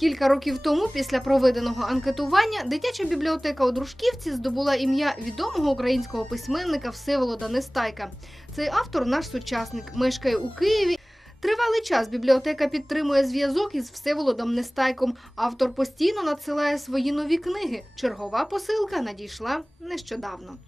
Кілька років тому, після проведеного анкетування, дитяча бібліотека у Дружківці здобула ім'я відомого українського письменника Всеволода Нестайка. Цей автор наш сучасник, мешкає у Києві. Тривалий час бібліотека підтримує зв'язок із Всеволодом Нестайком. Автор постійно надсилає свої нові книги. Чергова посилка надійшла нещодавно.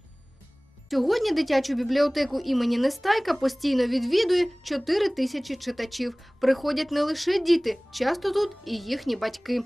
Сьогодні дитячу бібліотеку імені Нестайка постійно відвідує 4 тисячі читачів. Приходять не лише діти, часто тут і їхні батьки.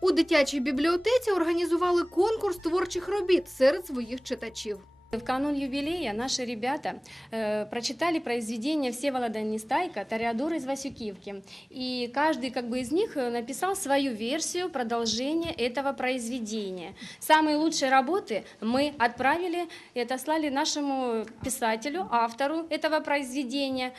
У дитячій бібліотеці організували конкурс творчих робіт серед своїх читачів. В канун юбилея наши ребята э, прочитали произведение Всеволода Нестайка «Тореадор из Васюкивки». И каждый как бы, из них э, написал свою версию продолжения этого произведения. Самые лучшие работы мы отправили и отослали нашему писателю, автору этого произведения.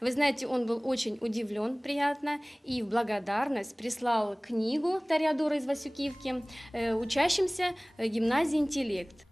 Вы знаете, он был очень удивлен приятно и в благодарность прислал книгу «Тореадор из Васюкивки» э, учащимся э, гимназии «Интеллект».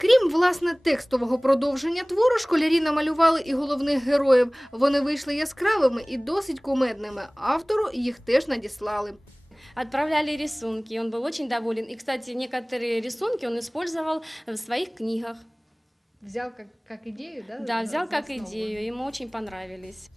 Крім власне текстового продовження твору, школярі намалювали і головних героїв. Вони вийшли яскравими і досить кумедними. Автору їх теж надіслали. отправляли рисунки, он был очень доволен. И, кстати, некоторые рисунки он использовал в своих книгах. Взяв як, як ідею, да? Да, взял как идею, ему очень понравились.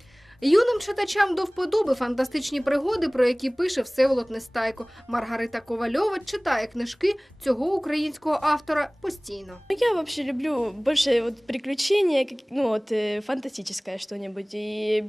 Юним читачам до вподоби фантастичні пригоди, про які пише Всеволод Нестайко. Маргарита Ковальова читає книжки цього українського автора постійно. Ну, Я вообще люблю больше вот приключения, как- ну вот э, фантастическое что-нибудь.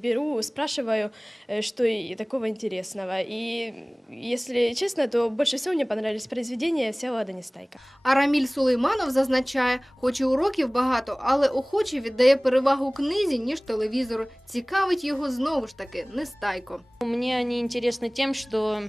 Беру, спрашиваю, э, что и такого интересного. И если честно, то больше всего мне понравились произведения Всеволода Нестайка. А Раміль Сулейманов зазначає, хоч і уроків багато, але охоче віддає перевагу книзі, ніж телевізору. Цікавить його знову ж таки Нестайко. Мне они интересны тем, что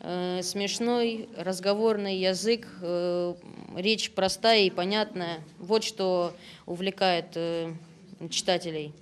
э, смешной разговорный язык, э, речь простая и понятная. Вот что увлекает э, читателей.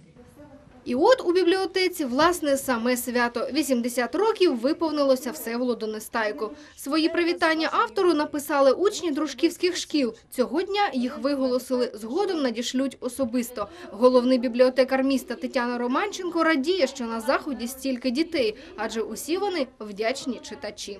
І от у бібліотеці власне саме свято. 80 років виповнилося Всеволоду Нестайку. Свої привітання автору написали учні дружківських шкіл. Цього дня їх виголосили, згодом надішлють особисто. Головний бібліотекар міста Тетяна Романченко радіє, що на заході стільки дітей, адже усі вони вдячні читачі.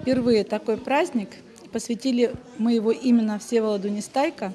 Впервые такой праздник посвятили мы его именно Всеволоду Нестайко,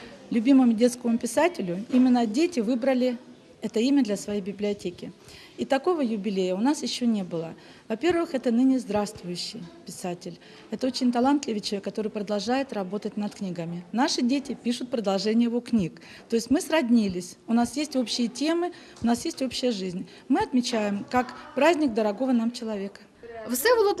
любимому детскому писателю. Именно дети выбрали Это имя для своей библиотеки. И такого юбилея у нас еще не было. Во-первых, это ныне здравствующий писатель. Это очень талантливый человек, который продолжает работать над книгами. Наши дети пишут продолжение его книг. То есть мы сроднились, у нас есть общие темы, у нас есть общая жизнь. Мы отмечаем как праздник дорогого нам человека. Всеволод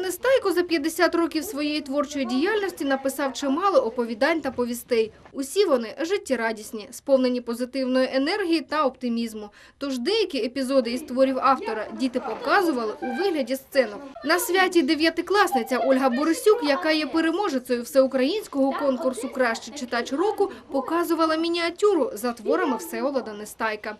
Нестайко за 50 років своєї творчої діяльності написав чимало оповідань та повістей. Усі вони життєрадісні, сповнені позитивної енергії та оптимізму. Тож деякі епізоди із творів автора діти показували у вигляді сценок. На святі дев'ятикласниця Ольга Борисюк, яка є переможецею всеукраїнського конкурсу Кращий читач року, показувала мініатюру за творами Всеволода Нестайка.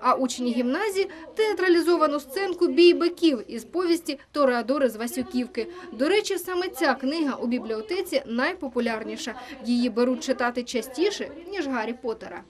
А учні гімназії – театралізовану сценку «Бій биків» із повісті «Тореадори з Васюківки». До речі, саме ця книга у бібліотеці найпопулярніша. Її беруть читати частіше, ніж Гаррі Поттера.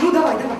Ну давай, давай.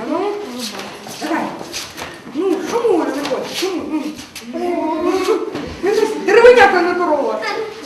А ну, давай. Ну, чому вона не хоче? Чому? Ну, якась Деревеняка на корова.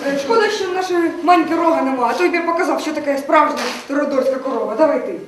Е, Шкода, що в нашої маньки рога нема, а той би показав, що таке справжня стародорська корова. Давай ти.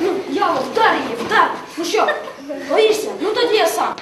Ну, я вдар її, вдар. Ну що, боїшся? Ну тоді я сам.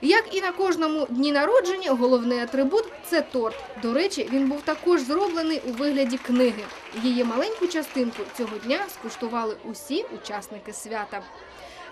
Як і на кожному дні народження, головний атрибут – це торт. До речі, він був також зроблений у вигляді книги. Її маленьку частинку цього дня скуштували усі учасники свята.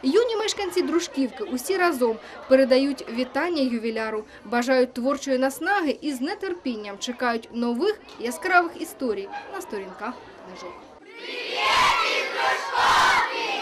Юні мешканці Дружківки усі разом передають вітання ювіляру, бажають творчої наснаги і з нетерпінням чекають нових яскравих історій на сторінках книжок. Привіт, из Дружкова!